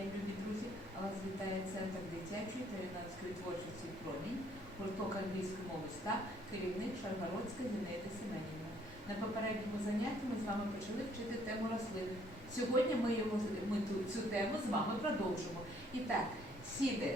день, любі друзі. Вас вітає Центр дитячої та юнацької творчості «Промінь», гурток англійської мови ста, керівник Шаргородська Зінаїда Семенівна. На попередньому занятті ми з вами почали вчити тему рослин. Сьогодні ми, його, ми ту, цю тему з вами продовжимо. І так, сіде,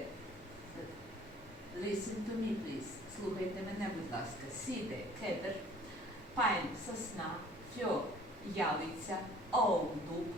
listen to me, please. Слухайте мене, будь ласка. Сіде, кедр, пайн, сосна, фьо, ялиця, оу, дуб,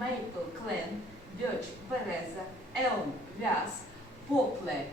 мейпл, клен, бьоч, береза, елм, вяз, попле,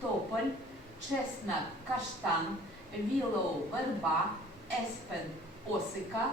тополь, чеснок, каштан, вілоу, верба, еспен, осика,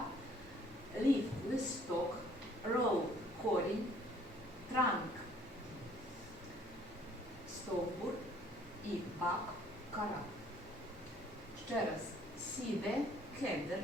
ліф, листок, роу, корінь, транк, стовбур і бак, кара. Ще раз. Сіде, кедр,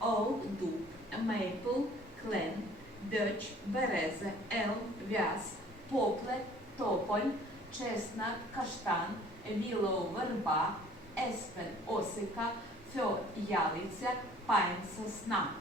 оу, дуб, мейпл, клен, бьоч, береза, елм, вяз, попле, тополь, чесна, каштан, вілоу, верба, еспен, осика, фьо, ялиця, пайн, сосна.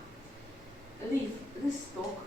Ліф, листок,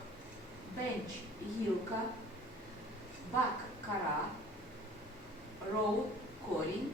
бенч, гілка, бак, кара, роу, корінь,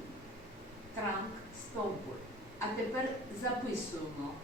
транк, стовбур. А тепер записуємо.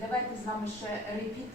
Давайте з вами ще repeat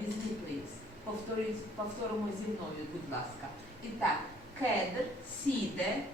with me, please. Повторюй- Повторимо зі мною, будь ласка. І так, кедр, сіде,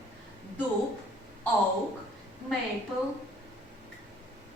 дуб, оук, мейпл,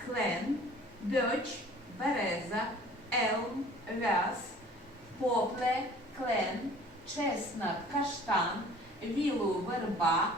клен, бьоч, береза, елм, вяз, попле, клен, чеснок, каштан, вілу, верба,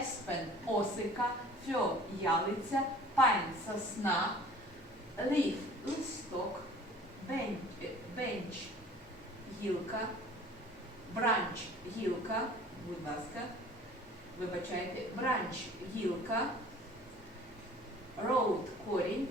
еспен, осика, фьо, ялиця, пайн, сосна, ліф, листок, бенч, гілка, бранч, гілка, будь ласка, вибачайте, бранч, гілка, роуд, корінь,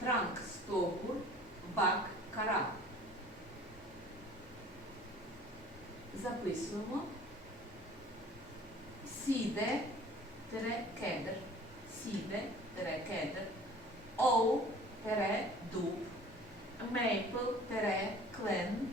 транк, стовбур, бак, кара. Записуємо. Сіде, кедр, сіде, оу, тире, дуб, мейпл, тире, клен,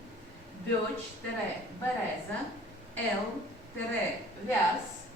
бьоч, тире, береза, елм, тире, вяз,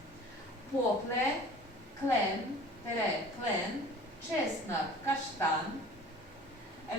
попле, клен, тире, клен, чеснок, каштан,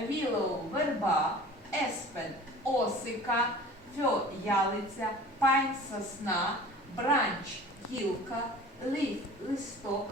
вілоу, верба, еспен, осика, фьо, ялиця, пайн, сосна, бранч, гілка, ліф, листок,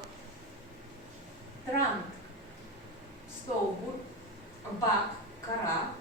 транк, стовбур, бак, кара.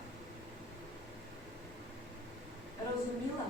Розуміла?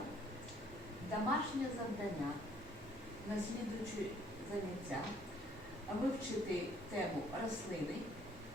Домашнє завдання на слідуючі заняття вивчити тему рослини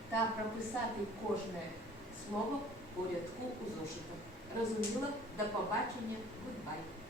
та прописати кожне слово по рядку у зошитах. Розуміла? До побачення. Goodbye.